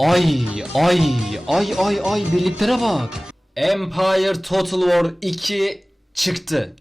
Ay ay ay ay ay birliklere bak. Empire Total War 2 çıktı.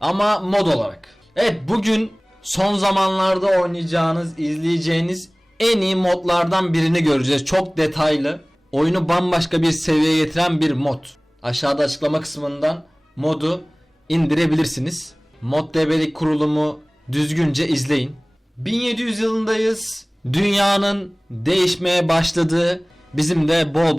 Ama mod olarak. Evet bugün son zamanlarda oynayacağınız, izleyeceğiniz en iyi modlardan birini göreceğiz. Çok detaylı. Oyunu bambaşka bir seviyeye getiren bir mod. Aşağıda açıklama kısmından modu indirebilirsiniz. ModDB'lik kurulumu düzgünce izleyin. 1700 yılındayız. Dünyanın değişmeye başladığı, bizim de bol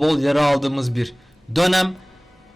bol yara aldığımız bir dönem.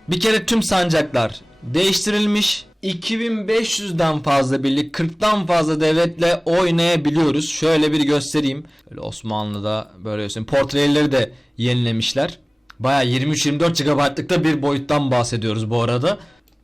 Bir kere tüm sancaklar değiştirilmiş. 2500'den fazla birlik, 40'tan fazla devletle oynayabiliyoruz. Şöyle bir göstereyim. Böyle Osmanlı'da böyle göstereyim. Portreleri de yenilemişler. Baya 23-24 GB'lıkta bir boyuttan bahsediyoruz bu arada.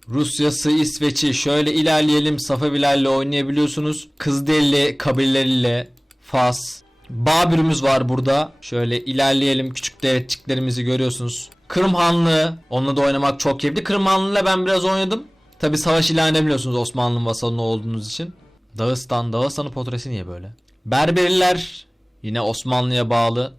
Rusya'sı, İsveç'i şöyle ilerleyelim. Safavilerle oynayabiliyorsunuz. Kızılderili kabileleriyle Fas. Babürümüz var burada. Şöyle ilerleyelim. Küçük devletçiklerimizi görüyorsunuz. Kırım Hanlığı. Onunla da oynamak çok keyifli. Kırım Hanlığı'yla ben biraz oynadım. Tabi savaş ilan edemiyorsunuz Osmanlı vasalını olduğunuz için. Dağıstan. Dağıstan'ın portresi niye böyle? Berberiler. Yine Osmanlı'ya bağlı.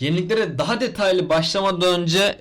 Yeniliklere daha detaylı başlamadan önce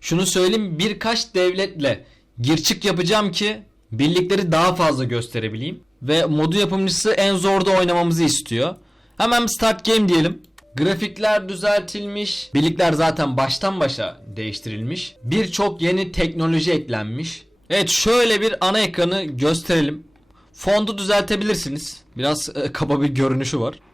şunu söyleyeyim birkaç devletle gir çık yapacağım ki birlikleri daha fazla gösterebileyim. Ve modu yapımcısı en zorda oynamamızı istiyor. Hemen start game diyelim. Grafikler düzeltilmiş. Birlikler zaten baştan başa değiştirilmiş. Birçok yeni teknoloji eklenmiş. Evet şöyle bir ana ekranı gösterelim. Fondu düzeltebilirsiniz. Biraz e, kaba bir görünüşü var.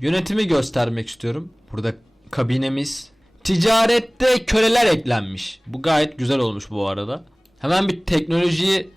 Yönetimi göstermek istiyorum. Burada kabinemiz. Ticarette köleler eklenmiş. Bu gayet güzel olmuş bu arada. Hemen bir teknolojiyi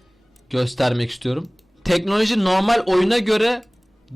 göstermek istiyorum. Teknoloji normal oyuna göre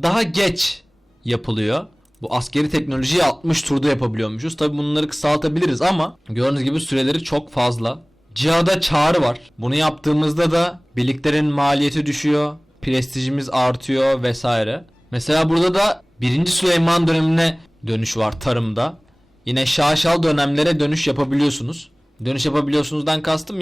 daha geç yapılıyor. Bu askeri teknolojiyi 60 turda yapabiliyormuşuz. Tabi bunları kısaltabiliriz ama gördüğünüz gibi süreleri çok fazla. Cihada çağrı var. Bunu yaptığımızda da birliklerin maliyeti düşüyor. Prestijimiz artıyor vesaire. Mesela burada da 1. Süleyman dönemine dönüş var tarımda. Yine şaşal dönemlere dönüş yapabiliyorsunuz. Dönüş yapabiliyorsunuzdan kastım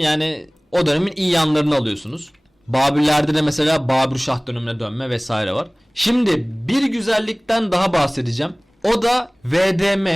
yani o dönemin iyi yanlarını alıyorsunuz. Babürlerde de mesela Babür Şah dönemine dönme vesaire var. Şimdi bir güzellikten daha bahsedeceğim. O da VDM.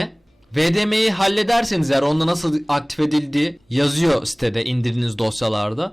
VDM'yi hallederseniz eğer onda nasıl aktif edildiği yazıyor sitede indirdiğiniz dosyalarda.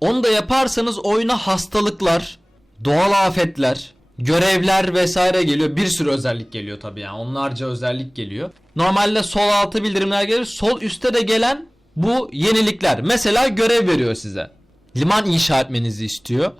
Onu da yaparsanız oyuna hastalıklar, doğal afetler, görevler vesaire geliyor. Bir sürü özellik geliyor tabii yani. Onlarca özellik geliyor. Normalde sol altı bildirimler gelir. Sol üstte de gelen bu yenilikler. Mesela görev veriyor size. Liman inşa etmenizi istiyor.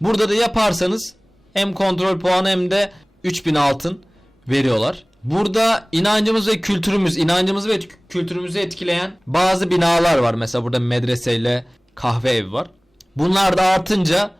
Burada da yaparsanız hem kontrol puanı hem de 3000 altın veriyorlar. Burada inancımız ve kültürümüz, inancımızı ve kültürümüzü etkileyen bazı binalar var. Mesela burada medreseyle kahve evi var. Bunlar da artınca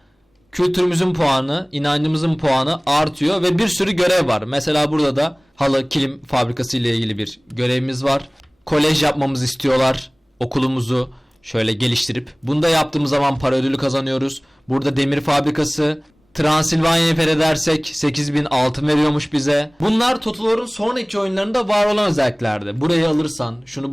kültürümüzün puanı, inancımızın puanı artıyor ve bir sürü görev var. Mesela burada da halı kilim fabrikası ile ilgili bir görevimiz var. Kolej yapmamızı istiyorlar. Okulumuzu şöyle geliştirip. Bunu da yaptığımız zaman para ödülü kazanıyoruz. Burada demir fabrikası, Transilvanya'yı fethedersek 8000 altın veriyormuş bize. Bunlar Total War'un sonraki oyunlarında var olan özelliklerdi. Burayı alırsan, şunu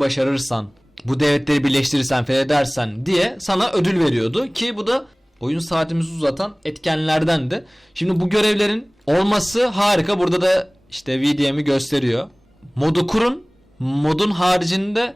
başarırsan, bu devletleri birleştirirsen, fethedersen diye sana ödül veriyordu. Ki bu da oyun saatimizi uzatan etkenlerdendi. Şimdi bu görevlerin olması harika. Burada da işte VDM'i gösteriyor. Modu kurun. Modun haricinde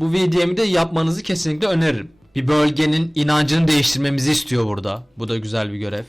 bu VDM'i de yapmanızı kesinlikle öneririm. Bir bölgenin inancını değiştirmemizi istiyor burada. Bu da güzel bir görev.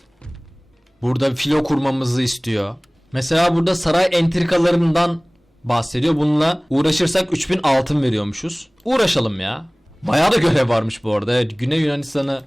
Burada filo kurmamızı istiyor. Mesela burada saray entrikalarından bahsediyor. Bununla uğraşırsak 3000 altın veriyormuşuz. Uğraşalım ya. Bayağı da görev varmış bu arada. Evet, Güney Yunanistan'ı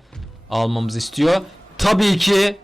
almamızı istiyor. Tabii ki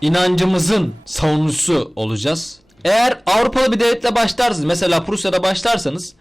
inancımızın savunucusu olacağız. Eğer Avrupalı bir devletle başlarsınız, mesela Prusya'da başlarsanız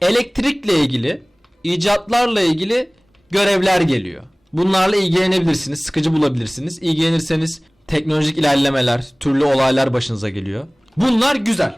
elektrikle ilgili, icatlarla ilgili görevler geliyor. Bunlarla ilgilenebilirsiniz, sıkıcı bulabilirsiniz. İlgilenirseniz teknolojik ilerlemeler, türlü olaylar başınıza geliyor. Bunlar güzel.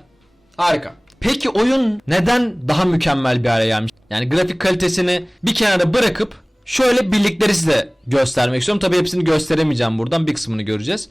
Harika. Peki oyun neden daha mükemmel bir hale gelmiş? Yani grafik kalitesini bir kenara bırakıp şöyle birlikleri size göstermek istiyorum. Tabii hepsini gösteremeyeceğim buradan. Bir kısmını göreceğiz.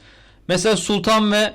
Mesela Sultan ve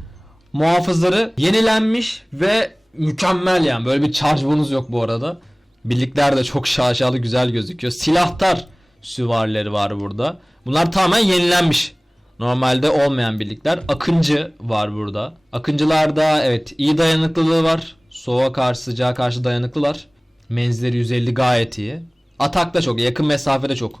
muhafızları yenilenmiş ve mükemmel yani. Böyle bir charge bonus yok bu arada. Birlikler de çok şaşalı güzel gözüküyor. Silahtar süvarileri var burada. Bunlar tamamen yenilenmiş. Normalde olmayan birlikler. Akıncı var burada. Akıncılarda evet iyi dayanıklılığı var. Soğuğa karşı sıcağa karşı dayanıklılar. Menzilleri 150 gayet iyi. Atakta çok, yakın mesafede çok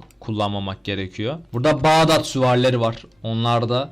kullanmamak gerekiyor. Burada Bağdat süvarileri var. Onlar da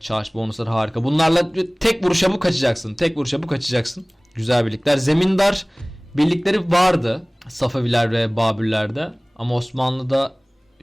charge bonusları harika. Bunlarla tek vuruşa bu kaçacaksın. Tek vuruşa bu kaçacaksın. Güzel birlikler. Zemindar birlikleri vardı. Safaviler ve Babürlerde. Ama Osmanlı'da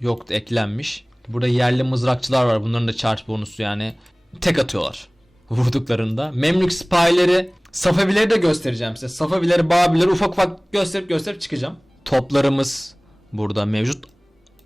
yoktu eklenmiş. Burada yerli mızrakçılar var. Bunların da charge bonusu yani tek atıyorlar vurduklarında. Memlük sipahileri Safavileri de göstereceğim size. Safavileri, Babilleri ufak ufak gösterip gösterip çıkacağım. Toplarımız burada mevcut.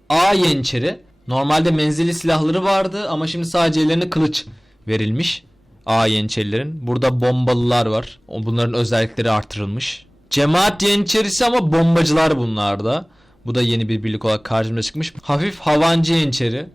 A yeniçeri. Normalde menzilli silahları vardı ama şimdi sadece ellerine kılıç verilmiş. A yeniçerilerin. Burada bombalılar var. Bunların özellikleri artırılmış. Cemaat yeniçerisi ama bombacılar bunlarda. Bu da yeni bir birlik olarak karşımıza çıkmış. Hafif havancı yeniçeri.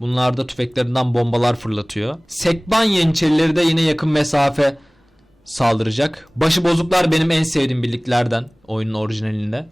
Bunlar da tüfeklerinden bombalar fırlatıyor. Sekban yeniçerileri de yine yakın mesafe saldıracak. Başı bozuklar benim en sevdiğim birliklerden oyunun orijinalinde.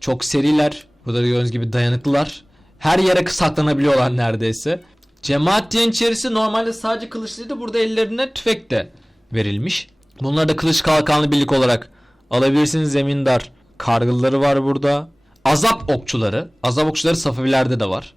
Çok seriler. Burada da gördüğünüz gibi dayanıklılar. Her yere saklanabiliyorlar neredeyse. Cemaat yeniçerisi normalde sadece kılıçlıydı. Burada ellerine tüfek de verilmiş. Bunları da kılıç kalkanlı birlik olarak alabilirsiniz. Zemindar kargılları var burada. Azap okçuları. Azap okçuları Safavilerde de var.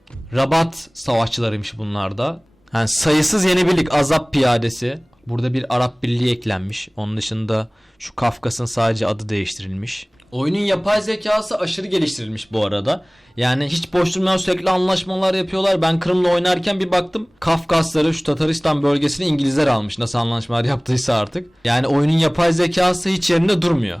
Rabat savaşçılarıymış bunlar da. Yani sayısız yeni birlik Azap piyadesi. Burada bir Arap birliği eklenmiş. Onun dışında şu Kafkas'ın sadece adı değiştirilmiş. Oyunun yapay zekası aşırı geliştirilmiş bu arada. Yani hiç boş durmayan sürekli anlaşmalar yapıyorlar. Ben Kırım'la oynarken bir baktım. Kafkasları şu Tataristan bölgesini İngilizler almış. Nasıl anlaşmalar yaptıysa artık. Yani oyunun yapay zekası hiç yerinde durmuyor.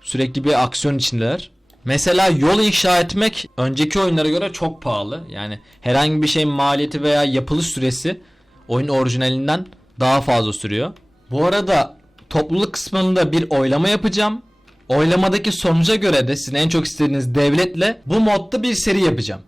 Sürekli bir aksiyon içindeler. Mesela yol inşa etmek önceki oyunlara göre çok pahalı. Yani herhangi bir şeyin maliyeti veya yapılış süresi oyun orijinalinden daha fazla sürüyor. Bu arada topluluk kısmında bir oylama yapacağım. Oylamadaki sonuca göre de sizin en çok istediğiniz devletle bu modda bir seri yapacağım.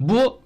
Bu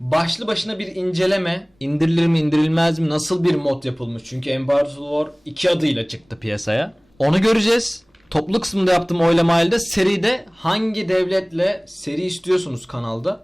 başlı başına bir inceleme. İndirilir mi indirilmez mi nasıl bir mod yapılmış. Çünkü Empire War 2 adıyla çıktı piyasaya. Onu göreceğiz. Toplu kısmında yaptığım oylamayla da seride hangi devletle seri istiyorsunuz kanalda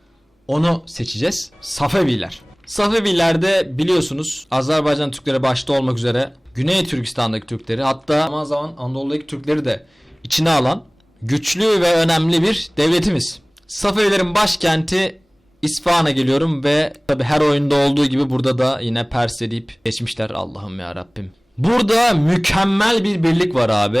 onu seçeceğiz. Safeviler. Safevilerde biliyorsunuz Azerbaycan Türkleri başta olmak üzere Güney Türkistan'daki Türkleri hatta zaman zaman Anadolu'daki Türkleri de içine alan güçlü ve önemli bir devletimiz. Safevilerin başkenti İsfahan'a geliyorum ve tabi her oyunda olduğu gibi burada da yine Pers deyip geçmişler Allah'ım ya Rabbim. Burada mükemmel bir birlik var abi.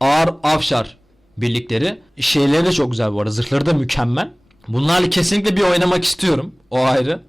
Ağır Afşar birlikleri. Şeyleri de çok güzel bu arada. Zırhları da mükemmel. Bunlarla kesinlikle bir oynamak istiyorum. O ayrı.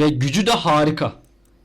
Ve gücü de harika.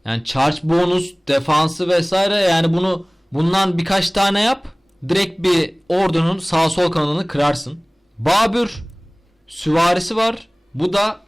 Yani charge bonus, defansı vesaire yani bunu bundan birkaç tane yap. Direkt bir ordunun sağ sol kanalını kırarsın. Babür süvarisi var. Bu da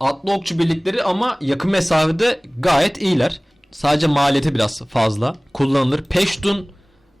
atlı okçu birlikleri ama yakın mesafede gayet iyiler. Sadece maliyeti biraz fazla. Kullanılır. Peştun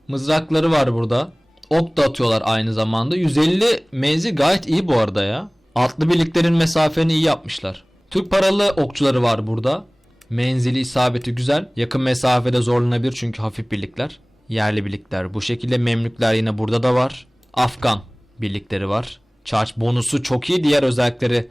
mızrakları var burada. Ok da atıyorlar aynı zamanda. 150 menzil gayet iyi bu arada ya. Atlı birliklerin mesafeni iyi yapmışlar. Türk paralı okçuları var burada. Menzili isabeti güzel. Yakın mesafede zorlanabilir çünkü hafif birlikler. Yerli birlikler. Bu şekilde Memlükler yine burada da var. Afgan birlikleri var. Charge bonusu çok iyi. Diğer özellikleri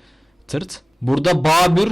tırt. Burada Babür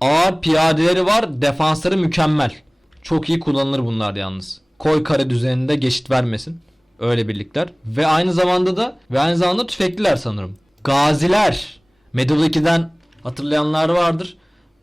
ağır piyadeleri var. Defansları mükemmel. Çok iyi kullanılır bunlar yalnız. Koy kare düzeninde geçit vermesin. Öyle birlikler. Ve aynı zamanda da ve aynı zamanda tüfekliler sanırım. Gaziler. Medieval 2'den hatırlayanlar vardır.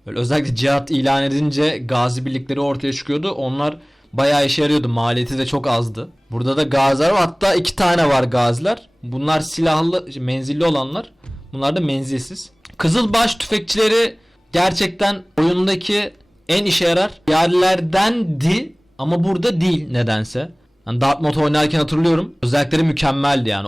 Böyle özellikle cihat ilan edince gazi birlikleri ortaya çıkıyordu. Onlar bayağı işe yarıyordu. Maliyeti de çok azdı. Burada da gaziler var. Hatta iki tane var gaziler. Bunlar silahlı, menzilli olanlar. Bunlar da menzilsiz. Kızılbaş tüfekçileri gerçekten oyundaki en işe yarar yerlerdendi ama burada değil nedense. Yani Dartmouth oynarken hatırlıyorum. Özellikleri mükemmeldi yani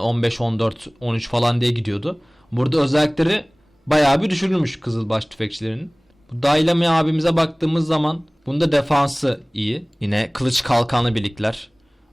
15, 14, 13 falan diye gidiyordu. Burada özellikleri bayağı bir düşürülmüş Kızılbaş tüfekçilerinin. Bu Dailami abimize baktığımız zaman bunda defansı iyi. Yine kılıç kalkanlı birlikler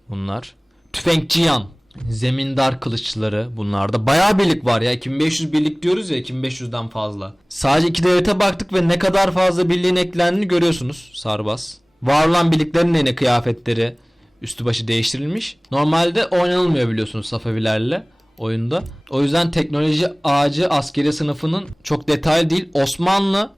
bunlar. Tüfekçiyan, zemindar kılıççıları bunlarda. Bayağı birlik var ya 2500 birlik diyoruz ya 2500'den fazla. Sadece iki devlete baktık ve ne kadar fazla birliğin eklendiğini görüyorsunuz Sarbas. Var olan birliklerin de yine kıyafetleri üstü başı değiştirilmiş. Normalde oynanılmıyor biliyorsunuz Safavilerle oyunda. O yüzden teknoloji ağacı askeri sınıfının çok detaylı değil. Osmanlı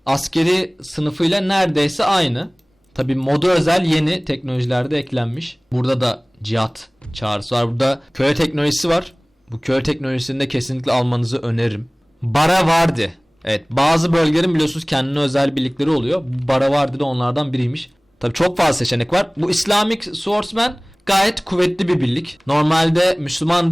askeri sınıfıyla neredeyse aynı. Tabi moda özel yeni teknolojilerde eklenmiş. Burada da cihat çağrısı var. Burada köle teknolojisi var. Bu köy teknolojisini de kesinlikle almanızı öneririm. Baravardi. Evet bazı bölgelerin biliyorsunuz kendine özel birlikleri oluyor. Baravardi de onlardan biriymiş. Tabi çok fazla seçenek var. Bu Islamic Swordsman gayet kuvvetli bir birlik. Normalde Müslüman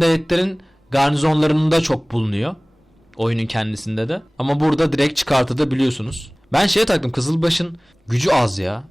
devletlerin garnizonlarında çok bulunuyor. Oyunun kendisinde de. Ama burada direkt çıkartabiliyorsunuz. Ben şeye taktım Kızılbaş'ın gücü az ya.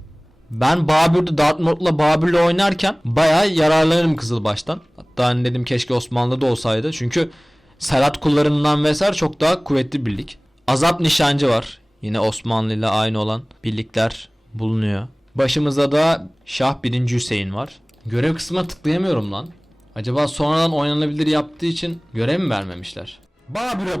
Ben Babür'de Dartmouth'la Babür'le oynarken bayağı yararlanırım Kızılbaş'tan. Hatta hani dedim keşke Osmanlı'da olsaydı. Çünkü Serhat kullarından vesaire çok daha kuvvetli birlik. Azap nişancı var. Yine Osmanlı ile aynı olan birlikler bulunuyor. Başımızda da Şah 1. Hüseyin var. Görev kısmına tıklayamıyorum lan. Acaba sonradan oynanabilir yaptığı için görev mi vermemişler? Babür'e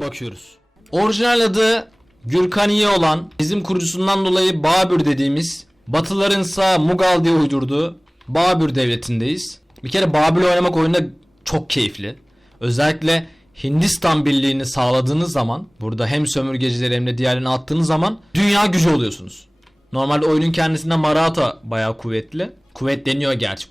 bakıyoruz. Orijinal adı Gürkaniye olan bizim kurucusundan dolayı Babür dediğimiz Batılarınsa Mughal diye uydurduğu Babür devletindeyiz. Bir kere Babür oynamak oyunda çok keyifli. Özellikle Hindistan birliğini sağladığınız zaman burada hem sömürgecileri hem de diğerlerini attığınız zaman dünya gücü oluyorsunuz. Normalde oyunun kendisinde Maratha bayağı kuvvetli. Kuvvetleniyor gerçi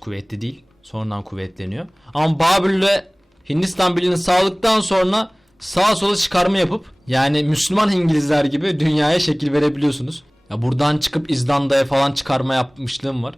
kuvvetli değil. Sonradan kuvvetleniyor. Ama Babür'le Hindistan birliğini sağladıktan sonra sağa sola çıkarma yapıp yani Müslüman İngilizler gibi dünyaya şekil verebiliyorsunuz. Ya buradan çıkıp İzlanda'ya falan çıkarma yapmışlığım var.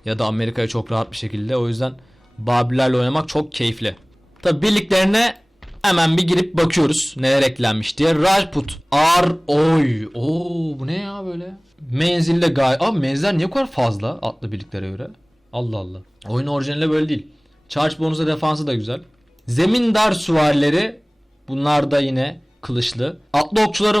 Ya da Amerika'ya çok rahat bir şekilde. O yüzden Babillerle oynamak çok keyifli. Tabi birliklerine hemen bir girip bakıyoruz neler eklenmiş diye. Rajput, Ar, Oy. Oo bu ne ya böyle? Menzille gay. Abi menziller niye kadar fazla atlı birliklere göre? Allah Allah. Oyun orijinali böyle değil. Charge bonusu defansı da güzel. Zemindar süvarileri bunlar da yine kılıçlı. Atlı okçuları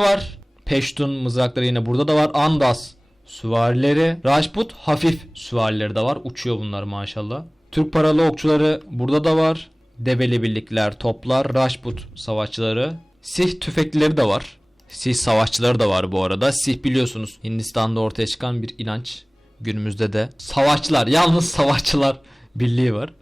var. Peştun mızrakları yine burada da var. Andas süvarileri. Rajput hafif süvarileri de var. Uçuyor bunlar maşallah. Türk paralı okçuları burada da var. Develi birlikler, toplar, Rajput savaşçıları. Sih tüfeklileri de var. Sih savaşçıları da var bu arada. Sih biliyorsunuz Hindistan'da ortaya çıkan bir inanç. Günümüzde de. Savaşçılar, yalnız savaşçılar birliği var.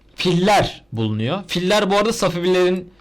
Filler bulunuyor. Filler bu arada Safavilerin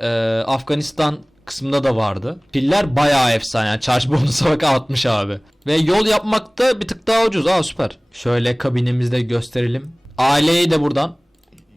e, Afganistan kısmında da vardı. Filler bayağı efsane. Yani charge bonusu bak 60 abi. Ve yol yapmak da bir tık daha ucuz. Aa süper. Şöyle kabinimizde gösterelim. Aileyi de buradan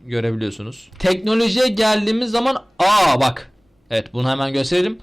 görebiliyorsunuz. Teknolojiye geldiğimiz zaman aa bak. Evet bunu hemen gösterelim.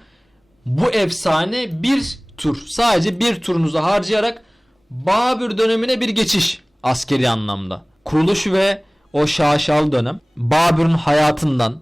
Bu efsane bir tur. Sadece bir turunuzu harcayarak Babür dönemine bir geçiş askeri anlamda. Kuruluş ve o şaşalı dönem Babür'ün hayatından,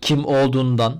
kim olduğundan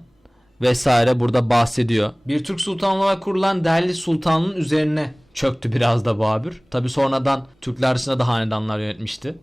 vesaire burada bahsediyor. Bir Türk sultanlığı olarak kurulan Delhi Sultanlığı'nın üzerine çöktü biraz da Babür. Tabi sonradan Türkler dışında da hanedanlar yönetmişti.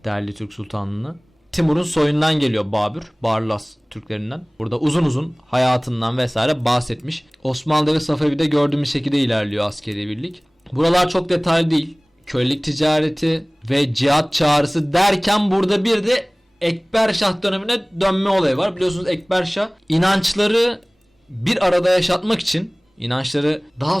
Delhi Türk Sultanlığı'nı. Timur'un soyundan geliyor Babür. Barlas Türklerinden. Burada uzun uzun hayatından vesaire bahsetmiş. Osmanlı ve Safevi'de gördüğümüz şekilde ilerliyor askeri birlik. Buralar çok detaylı değil. Kölelik ticareti ve cihat çağrısı derken burada bir de Ekber Şah dönemine dönme olayı var. Biliyorsunuz Ekber Şah inançları bir arada yaşatmak için, inançları daha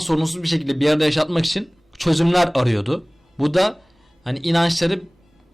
sorunsuz bir şekilde bir arada yaşatmak için çözümler arıyordu. Bu da hani inançları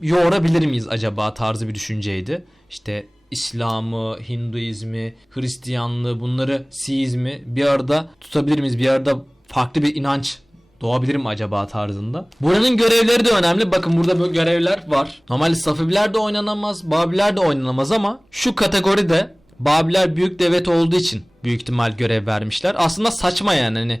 yoğurabilir miyiz acaba tarzı bir düşünceydi. İşte İslam'ı, Hinduizmi, Hristiyanlığı bunları Siizmi bir arada tutabilir miyiz? Bir arada farklı bir inanç doğabilir acaba tarzında. Buranın görevleri de önemli. Bakın burada böyle görevler var. Normalde Safaviler de oynanamaz, Babiler de oynanamaz ama şu kategoride Babiler büyük devlet olduğu için büyük ihtimal görev vermişler. Aslında saçma yani hani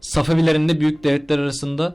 Safavilerin de büyük devletler arasında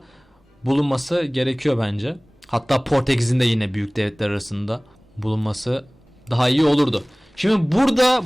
bulunması gerekiyor bence. Hatta Portekiz'in de yine büyük devletler arasında bulunması daha iyi olurdu. Şimdi burada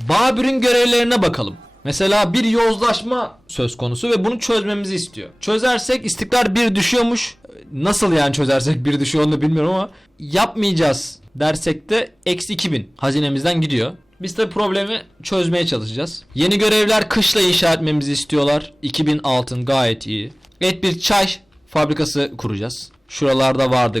Babür'ün görevlerine bakalım. Mesela bir yozlaşma söz konusu ve bunu çözmemizi istiyor. Çözersek istikrar bir düşüyormuş. Nasıl yani çözersek bir düşüyor onu da bilmiyorum ama yapmayacağız dersek de eksi 2000 hazinemizden gidiyor. Biz de problemi çözmeye çalışacağız. Yeni görevler kışla inşa etmemizi istiyorlar. 2000 altın gayet iyi. Evet bir çay fabrikası kuracağız. Şuralarda vardı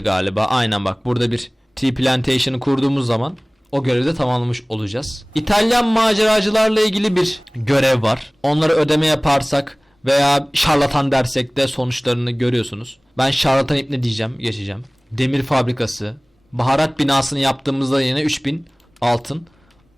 galiba. Aynen bak burada bir tea plantation'ı kurduğumuz zaman o görevi de tamamlamış olacağız. İtalyan maceracılarla ilgili bir görev var. Onlara ödeme yaparsak veya şarlatan dersek de sonuçlarını görüyorsunuz. Ben şarlatan ipne diyeceğim, geçeceğim. Demir fabrikası, baharat binasını yaptığımızda yine 3000 altın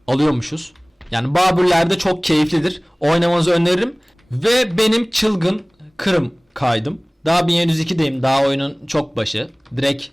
alıyormuşuz. Yani Babürler'de çok keyiflidir. Oynamanızı öneririm. Ve benim çılgın Kırım kaydım. Daha 1702'deyim. Daha oyunun çok başı. Direkt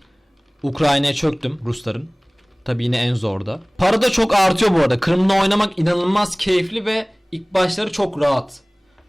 Ukrayna'ya çöktüm Rusların. Tabii yine en zorda. Para da çok artıyor bu arada. Kırım'la oynamak inanılmaz keyifli ve ilk başları çok rahat.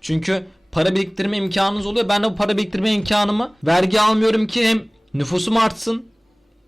Çünkü para biriktirme imkanınız oluyor. Ben de bu para biriktirme imkanımı vergi almıyorum ki hem nüfusum artsın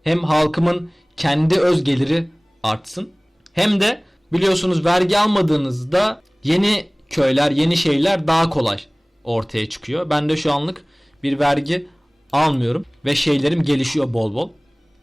hem halkımın kendi öz geliri artsın. Hem de biliyorsunuz vergi almadığınızda yeni köyler, yeni şeyler daha kolay ortaya çıkıyor. Ben de şu anlık bir vergi almıyorum ve şeylerim gelişiyor bol bol.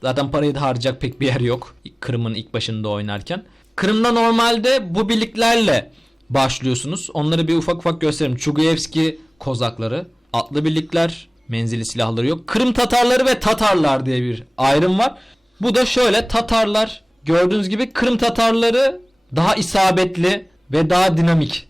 Zaten parayı da harcayacak pek bir yer yok Kırım'ın ilk başında oynarken. Kırım'da normalde bu birliklerle başlıyorsunuz. Onları bir ufak ufak göstereyim. Çuguyevski kozakları, atlı birlikler, menzili silahları yok. Kırım Tatarları ve Tatarlar diye bir ayrım var. Bu da şöyle Tatarlar gördüğünüz gibi Kırım Tatarları daha isabetli ve daha dinamik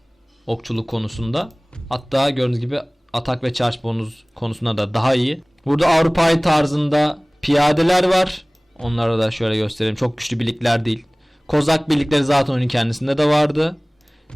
okçuluk konusunda. Hatta gördüğünüz gibi atak ve charge bonus konusunda da daha iyi. Burada Avrupa'yı tarzında piyadeler var. Onlara da şöyle göstereyim. Çok güçlü birlikler değil. Kozak birlikleri zaten oyunun kendisinde de vardı.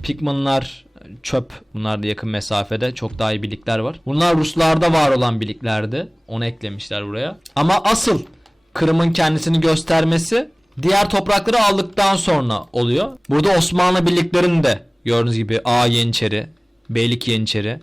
Pikmanlar çöp. Bunlar da yakın mesafede. Çok daha iyi birlikler var. Bunlar Ruslarda var olan birliklerdi. Onu eklemişler buraya. Ama asıl Kırım'ın kendisini göstermesi diğer toprakları aldıktan sonra oluyor. Burada Osmanlı birliklerinin de gördüğünüz gibi A Yeniçeri, Beylik Yeniçeri,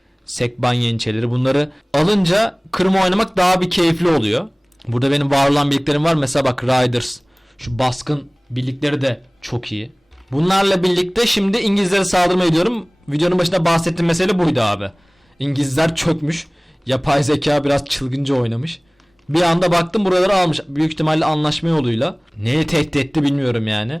Sekban Yeniçerileri bunları alınca Kırım oynamak daha bir keyifli oluyor. Burada benim var olan birliklerim var. Mesela bak Riders. Şu baskın birlikleri de çok iyi. Bunlarla birlikte şimdi İngilizlere saldırmaya gidiyorum. Videonun başında bahsettiğim mesele buydu abi. İngilizler çökmüş. Yapay zeka biraz çılgınca oynamış. Bir anda baktım buraları almış. Büyük ihtimalle anlaşma yoluyla. Neye tehdit etti bilmiyorum yani.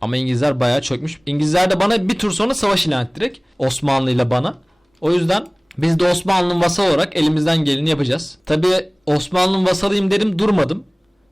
Ama İngilizler bayağı çökmüş. İngilizler de bana bir tur sonra savaş ilan etti direkt. Osmanlı ile bana. O yüzden biz de Osmanlı'nın vasalı olarak elimizden geleni yapacağız. Tabi Osmanlı'nın vasalıyım dedim durmadım.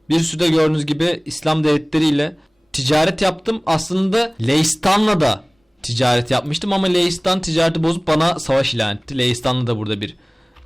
Bir sürü gördüğünüz gibi İslam devletleriyle ticaret yaptım. Aslında Leistan'la da ticaret yapmıştım ama Leistan ticareti bozup bana savaş ilan etti. Leistan'la da burada bir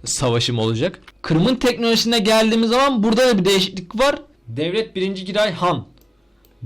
savaşım olacak. Kırım'ın teknolojisine geldiğimiz zaman burada da bir değişiklik var. Devlet 1. Giray Han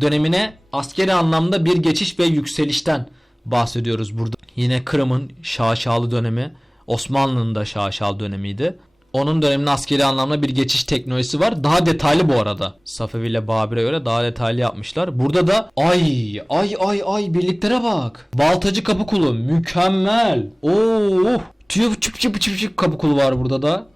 dönemine askeri anlamda bir geçiş ve yükselişten bahsediyoruz burada. Yine Kırım'ın şaşalı dönemi Osmanlı'nın da şaşalı dönemiydi. Onun döneminin askeri anlamda bir geçiş teknolojisi var. Daha detaylı bu arada. Safevi ile Babir'e göre daha detaylı yapmışlar. Burada da ay ay ay ay birliklere bak. Baltacı kapı kulu mükemmel. Oo. Tüyü çıp çıp çıp çıp kapı kulu var burada da.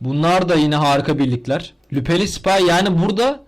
Bunlar da yine harika birlikler. Lüpeli Spy yani burada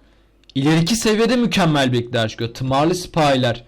ileriki seviyede mükemmel birlikler çıkıyor. Tımarlı Spy'ler.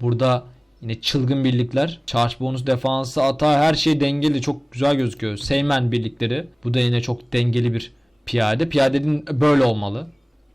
Burada Yine çılgın birlikler. Charge bonus defansı ata her şey dengeli. Çok güzel gözüküyor. Seymen birlikleri. Bu da yine çok dengeli bir piyade. Piyadenin böyle olmalı.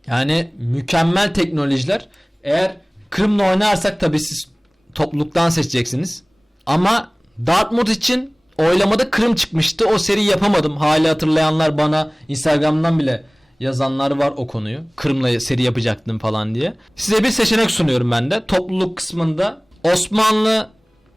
Yani mükemmel teknolojiler. Eğer Kırım'la oynarsak tabii siz topluluktan seçeceksiniz. Ama Dartmouth için oylamada Kırım çıkmıştı. O seri yapamadım. Hala hatırlayanlar bana Instagram'dan bile yazanlar var o konuyu. Kırım'la seri yapacaktım falan diye. Size bir seçenek sunuyorum ben de. Topluluk kısmında Osmanlı,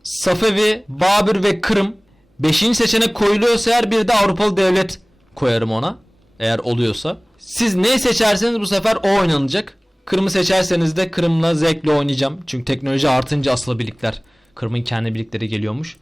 Safevi, Babür ve Kırım. Beşinci seçenek koyuluyorsa eğer bir de Avrupalı devlet koyarım ona. Eğer oluyorsa. Siz neyi seçerseniz bu sefer o oynanacak. Kırım'ı seçerseniz de Kırım'la zevkle oynayacağım. Çünkü teknoloji artınca asıl birlikler. Kırım'ın kendi birlikleri geliyormuş.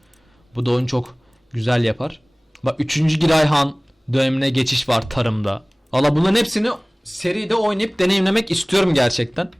Bu da oyunu çok güzel yapar. Bak 3. Giray Han dönemine geçiş var tarımda. Valla bunların hepsini seride oynayıp deneyimlemek istiyorum gerçekten.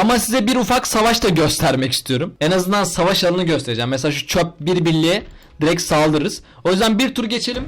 Ama size bir ufak savaş da göstermek istiyorum. En azından savaş alanını göstereceğim. Mesela şu çöp bir birliğe direkt saldırırız. O yüzden bir tur geçelim.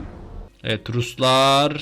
Evet Ruslar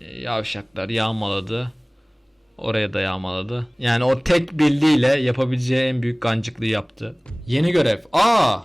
e, yavşaklar yağmaladı. Oraya da yağmaladı. Yani o tek birliğiyle yapabileceği en büyük gancıklığı yaptı. Yeni görev. Aa!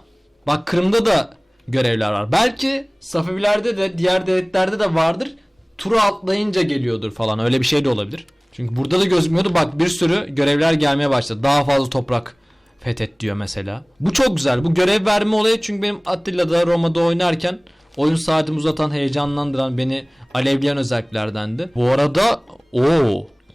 Bak Kırım'da da görevler var. Belki Safevilerde de diğer devletlerde de vardır. Turu atlayınca geliyordur falan. Öyle bir şey de olabilir. Çünkü burada da gözükmüyordu. Bak bir sürü görevler gelmeye başladı. Daha fazla toprak fethet diyor mesela. Bu çok güzel. Bu görev verme olayı çünkü benim Atilla'da Roma'da oynarken oyun saatimi uzatan, heyecanlandıran, beni alevleyen özelliklerdendi. Bu arada o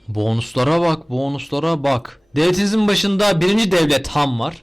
bonuslara bak, bonuslara bak. Devletinizin başında birinci devlet ham var.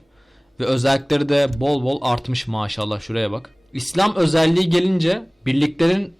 Ve özellikleri de bol bol artmış maşallah şuraya bak. İslam özelliği gelince birliklerin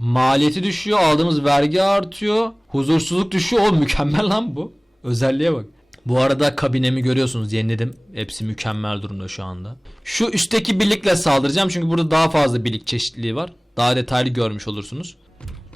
maliyeti düşüyor, aldığımız vergi artıyor, huzursuzluk düşüyor. O mükemmel lan bu. Özelliğe bak. Bu arada kabinemi görüyorsunuz yeniledim. Hepsi mükemmel durumda şu anda. Şu üstteki birlikle saldıracağım çünkü burada daha fazla birlik çeşitliliği var. Daha detaylı görmüş olursunuz.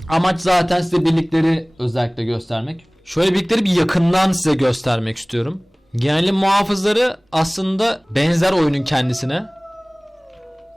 Amaç zaten size birlikleri özellikle göstermek. Şöyle birlikleri bir yakından size göstermek istiyorum. Genelli muhafızları aslında benzer oyunun kendisine.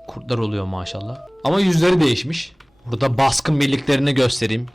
Kurtlar oluyor maşallah. Ama yüzleri değişmiş. Burada baskın birliklerini göstereyim.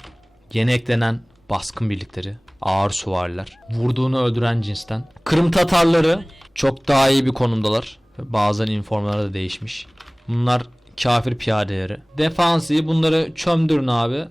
Yeni eklenen baskın birlikleri. Ağır süvariler. Vurduğunu öldüren cinsten. Kırım Tatarları çok daha iyi bir konumdalar. Bazen informları da değişmiş. Bunlar kafir piyadeleri. Defansı bunları çömdürün abi.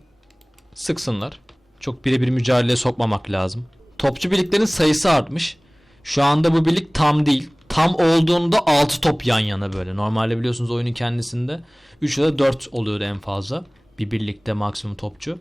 Sıksınlar. Çok birebir mücadeleye sokmamak lazım. Topçu birliklerin sayısı artmış. Şu anda bu birlik tam değil. Tam olduğunda 6 top yan yana böyle. Normalde biliyorsunuz oyunun kendisinde 3 ya da 4 oluyordu en fazla. Bir birlikte maksimum topçu.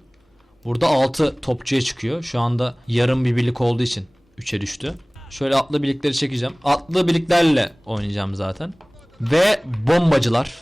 Burada 6 topçuya çıkıyor. Şu anda yarım bir birlik olduğu için 3'e düştü. Şöyle atlı birlikleri çekeceğim. Atlı birliklerle oynayacağım zaten. Ve bombacılar.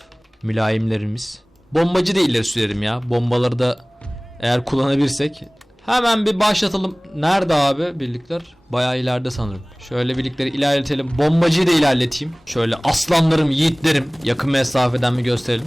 Mülayimlerimiz. Bombacı da ileri sürerim ya. Bombaları da eğer kullanabilirsek. Hemen bir başlatalım. Nerede abi birlikler? Bayağı ileride sanırım. Şöyle birlikleri ilerletelim. Bombacıyı da ilerleteyim. Şöyle aslanlarım, yiğitlerim. Yakın mesafeden bir gösterelim.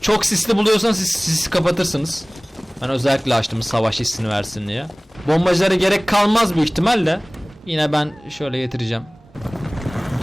Çok sisli buluyorsanız siz sisi kapatırsınız. Ben özellikle açtım savaş hissini versin diye. Bombacılara gerek kalmaz büyük ihtimalle. Yine ben şöyle getireceğim.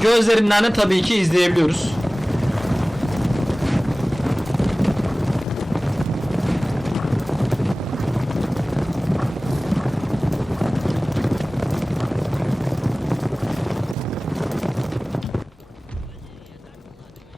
Gözlerinden de tabii ki izleyebiliyoruz.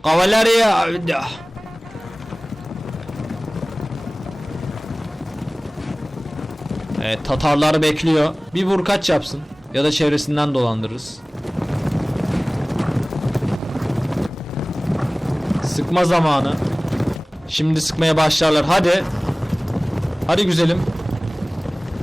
Kavaleriya Evet Tatarlar bekliyor. Bir vur kaç yapsın. Ya da çevresinden dolandırırız. Sıkma zamanı. Şimdi sıkmaya başlarlar. Hadi. Hadi güzelim.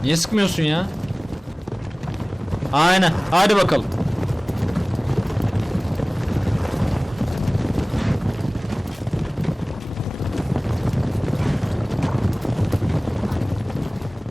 Niye sıkmıyorsun ya? Aynen. Hadi bakalım.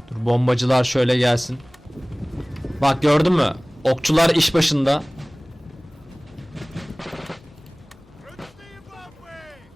Dur bombacılar şöyle gelsin. Bak gördün mü? Okçular iş başında.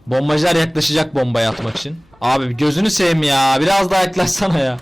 Bombacılar yaklaşacak bombayı atmak için. Abi gözünü seveyim ya. Biraz daha yaklaşsana ya.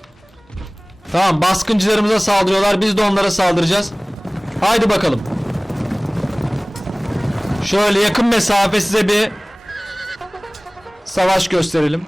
Tamam baskıncılarımıza saldırıyorlar. Biz de onlara saldıracağız. Haydi bakalım. Şöyle yakın mesafe size bir savaş gösterelim.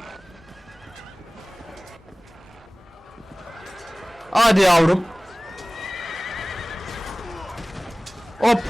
Hadi yavrum. Hop.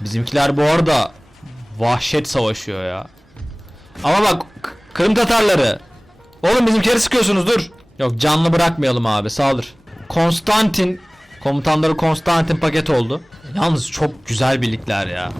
Bizimkiler bu arada vahşet savaşıyor ya. Ama bak Kırım Tatarları. Oğlum bizimkileri sıkıyorsunuz dur. Yok canlı bırakmayalım abi saldır. Konstantin komutanları Konstantin paket oldu. Yalnız çok güzel birlikler ya.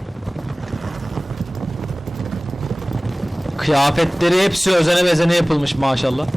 Kıyafetleri hepsi özene bezene yapılmış maşallah.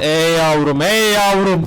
Ey yavrum, ey yavrum.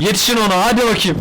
Yetişin ona, hadi bakayım.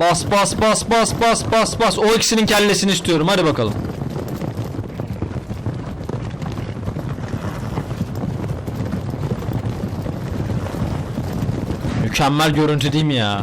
Bas bas bas bas bas bas bas. O ikisinin kellesini istiyorum. Hadi bakalım. Mükemmel görüntü değil mi ya?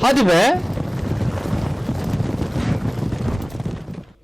Hadi be.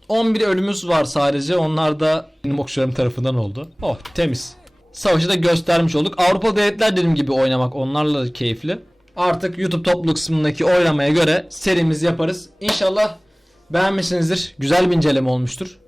11 ölümümüz var sadece. Onlar da benim tarafından oldu. Oh temiz. Savaşı da göstermiş olduk. Avrupa devletler dediğim gibi oynamak onlarla da keyifli. Artık YouTube topluluk kısmındaki oylamaya göre serimizi yaparız. İnşallah beğenmişsinizdir. Güzel bir inceleme olmuştur.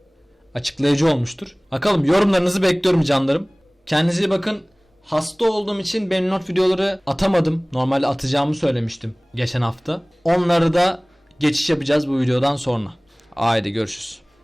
Açıklayıcı olmuştur. Bakalım yorumlarınızı bekliyorum canlarım. Kendinize iyi bakın. Hasta olduğum için benim not videoları atamadım. Normalde atacağımı söylemiştim geçen hafta. Onları da geçiş yapacağız bu videodan sonra. Haydi görüşürüz.